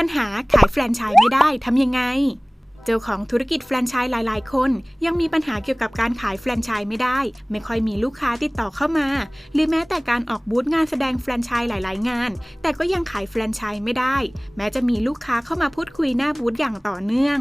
ปัญหาขายแฟรนไชส์ไม่ได้ทำยังไง เจ้าของธุรกิจแฟรนไชส์หลาย ๆ คน ยังมีปัญหาเกี่ยวกับการขายแฟรนไชส์ไม่ได้ ไม่ค่อยมีลูกค้าติดต่อเข้ามา หรือแม้แต่การออกบูธงานแสดงแฟรนไชส์หลาย ๆ งาน แต่ก็ยังขายแฟรนไชส์ไม่ได้ แม้จะมีลูกค้าเข้ามาพูดคุยหน้าบูธอย่างต่อเนื่อง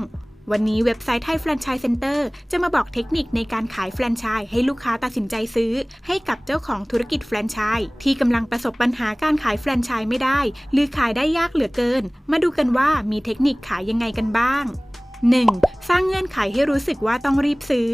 วันนี้เว็บไซต์ไทยแฟรนไชส์เซ็นเตอร์จะมาบอกเทคนิคในการขายแฟรนไชส์ให้ลูกค้าตัดสินใจซื้อ ให้กับเจ้าของธุรกิจแฟรนไชส์ที่กำลังประสบปัญหาการขายแฟรนไชส์ไม่ได้ หรือขายได้ยากเหลือเกิน มาดูกันว่ามีเทคนิคขายยังไงกันบ้าง 1. สร้างเงื่อนไขให้รู้สึกว่าต้องรีบซื้อ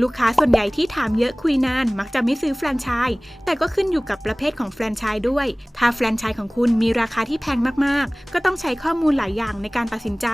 ลูกค้าส่วนใหญ่ที่ถามเยอะคุยนาน มักจะไม่ซื้อแฟรนไชส์แต่ก็ขึ้นอยู่กับประเภทของแฟรนไชส์ด้วย ถ้าแฟรนไชส์ของคุณมีราคาที่แพงมากๆ ก็ต้องใช้ข้อมูลหลายอย่างในการตัดสินใจ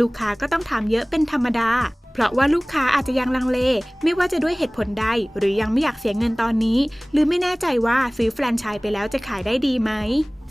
ลูกค้าก็ต้องถามเยอะเป็นธรรมดา เพราะว่าลูกค้าอาจจะยังลังเล ไม่ว่าจะด้วยเหตุผลใด หรือยังไม่อยากเสียเงินตอนนี้ หรือไม่แน่ใจว่าซื้อแฟรนไชส์ไปแล้วจะขายได้ดีไหม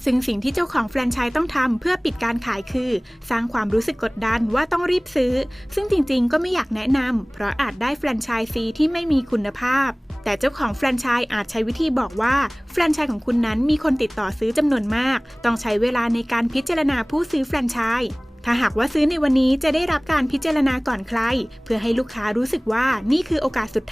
ซึ่งสิ่งที่เจ้าของแฟรนไชส์ต้องทำเพื่อปิดการขายคือ สร้างความรู้สึกกดดันว่าต้องรีบซื้อ ซึ่งจริงๆ ก็ไม่อยากแนะนำเพราะอาจได้แฟรนไชส์ฟรีที่ไม่มีคุณภาพ แต่เจ้าของแฟรนไชส์อาจใช้วิธีบอกว่าแฟรนไชส์ของคุณนั้นมีคนติดต่อซื้อจำนวนมาก ต้องใช้เวลาในการพิจารณาผู้ซื้อแฟรนไชส์ถ้าหากว่าซื้อในวันนี้จะได้รับการพิจารณาก่อนใคร เพื่อให้ลูกค้ารู้สึกว่านี่คือโอกาสสุด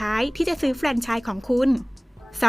ท้ายที่จะซื้อแฟรนไชส์ของคุณ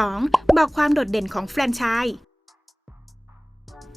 2. บอกความโดดเด่นของแฟรนไชส์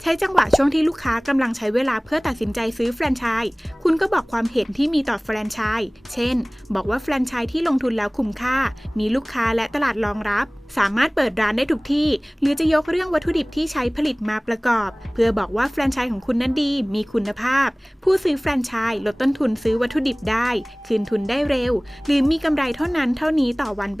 ใช้จังหวะช่วงที่ลูกค้ากำลังใช้เวลาเพื่อตัดสินใจซื้อแฟรนไชส์คุณก็บอกความเห็นที่มีต่อแฟรนไชส์เช่น บอกว่าแฟรนไชส์ที่ลงทุนแล้วคุ้มค่า มีลูกค้าและตลาดรองรับ สามารถเปิดร้านได้ทุกที่ หรือจะยกเรื่องวัตถุดิบที่ใช้ผลิตมาประกอบ เพื่อบอกว่าแฟรนไชส์ของคุณนั้นดี มีคุณภาพ ผู้ซื้อแฟรนไชส์ลดต้นทุนซื้อวัตถุดิบได้ คืนทุนได้เร็ว หรือมีกำไรเท่านั้นเท่านี้ต่อวันเ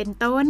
ป็นต้น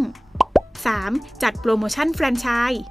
3. จัดโปรโมชั่นแฟรนไชส์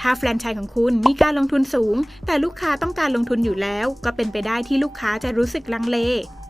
ถ้าแฟรนไชส์ของคุณมีการลงทุนสูง แต่ลูกค้าต้องการลงทุนอยู่แล้ว ก็เป็นไปได้ที่ลูกค้าจะรู้สึกลังเล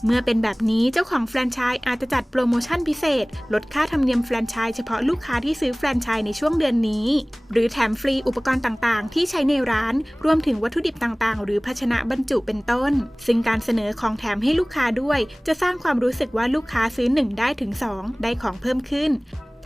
เมื่อเป็นแบบนี้เจ้าของแฟรนไชส์อาจจะจัดโปรโมชั่นพิเศษ ลดค่าธรรมเนียมแฟรนไชส์เฉพาะลูกค้าที่ซื้อแฟรนไชส์ในช่วงเดือนนี้ หรือแถมฟรีอุปกรณ์ต่างๆ ที่ใช้ในร้าน รวมถึงวัตถุดิบต่างๆ หรือภาชนะบรรจุเป็นต้น ซึ่งการเสนอของแถมให้ลูกค้าด้วย จะสร้างความรู้สึกว่าลูกค้าซื้อ 1 ได้ถึง 2 ได้ของเพิ่มขึ้น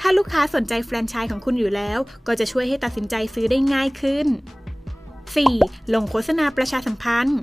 ถ้าลูกค้าสนใจแฟรนไชส์ของคุณอยู่แล้ว ก็จะช่วยให้ตัดสินใจซื้อได้ง่ายขึ้น 4. ลงโฆษณาประชาสัมพันธ์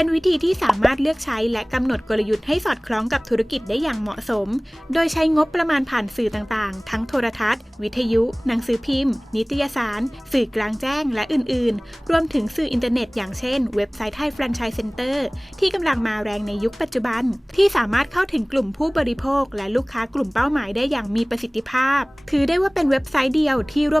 เป็นวิธีที่สามารถเลือกใช้และกำหนดกลยุทธ์ให้สอดคล้องกับธุรกิจได้อย่างเหมาะสม โดยใช้งบประมาณผ่านสื่อต่างๆ ทั้งโทรทัศน์ วิทยุ หนังสือพิมพ์ นิตยสาร สื่อกลางแจ้ง และอื่นๆ รวมถึงสื่ออินเทอร์เน็ตอย่างเช่น เว็บไซต์ไทยแฟรนไชส์เซ็นเตอร์ที่กำลังมาแรงในยุคปัจจุบัน ที่สามารถเข้าถึงกลุ่มผู้บริโภค และลูกค้ากลุ่มเป้าหมายได้อย่างมีประสิทธิภาพ ถือได้ว่าเป็นเว็บไซต์เดียวที่รว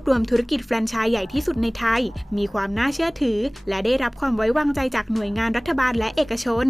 บรวมธุรกิจแฟรนไชส์ใหญ่ที่สุดในไทย มีความน่าเชื่อถือ และได้รับความไว้วางใจจากหน่วยงานรัฐบาลและเอกชน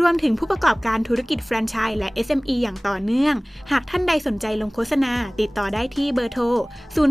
รวมถึงผู้ประกอบการธุรกิจแฟรนไชส์และ SME อย่างต่อเนื่อง หากท่านใดสนใจลงโฆษณา ติดต่อได้ที่เบอร์โทร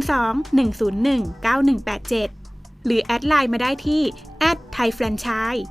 02 101 9187 หรือแอดไลน์มาได้ที่แอดไทยแฟรนไชส์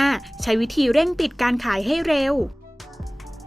5. ใช้วิธีเร่งติดการขายให้เร็ว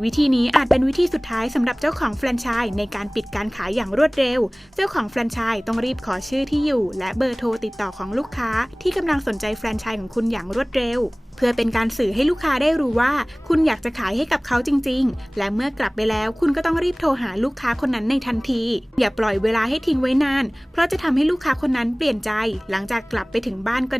วิธีนี้อาจเป็นวิธีสุดท้ายสำหรับเจ้าของแฟรนไชส์ในการปิดการขายอย่างรวดเร็ว เจ้าของแฟรนไชส์ต้องรีบขอชื่อที่อยู่ และเบอร์โทรติดต่อของลูกค้า ที่กำลังสนใจแฟรนไชส์ของคุณอย่างรวดเร็ว เพื่อเป็นการสื่อให้ลูกค้าได้รู้ว่า คุณอยากจะขายให้กับเขาจริง ๆ และเมื่อกลับไปแล้วคุณก็ต้องรีบโทรหาลูกค้าคนนั้นในทันที อย่าปล่อยเวลาให้ทิ้งไว้นาน เพราะจะทำให้ลูกค้าคนนั้นเปลี่ยนใจ หลังจากกลับไปถึงบ้านก็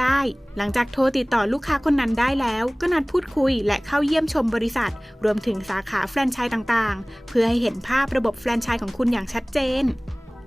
ได้ หลังจากโทรติดต่อลูกค้าคนนั้นได้แล้ว ก็นัดพูดคุย และเข้าเยี่ยมชมบริษัท รวมถึงสาขาแฟรนไชส์ต่างๆ เพื่อให้เห็นภาพระบบแฟรนไชส์ของคุณอย่างชัดเจน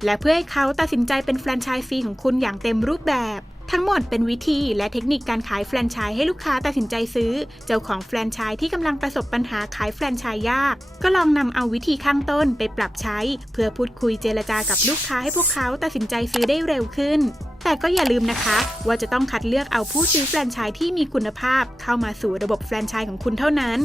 และเพื่อให้เขาตัดสินใจเป็นแฟรนไชส์ฟรีของคุณอย่างเต็มรูปแบบ ทั้งหมดเป็นวิธีและเทคนิคการขายแฟรนไชส์ให้ลูกค้าตัดสินใจซื้อ เจ้าของแฟรนไชส์ที่กำลังประสบปัญหาขายแฟรนไชส์ยาก ก็ลองนำเอาวิธีข้างต้นไปปรับใช้ เพื่อพูดคุยเจรจากับลูกค้าให้พวกเขาตัดสินใจซื้อได้เร็วขึ้นแต่ก็อย่าลืมนะคะ ว่าจะต้องคัดเลือกเอาผู้ซื้อแฟรนไชส์ที่มีคุณภาพเข้ามาสู่ระบบแฟรนไชส์ของคุณเท่านั้น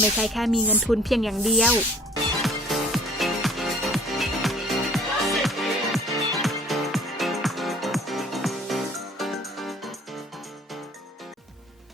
ไม่ใช่แค่มีเงินทุนเพียงอย่างเดียว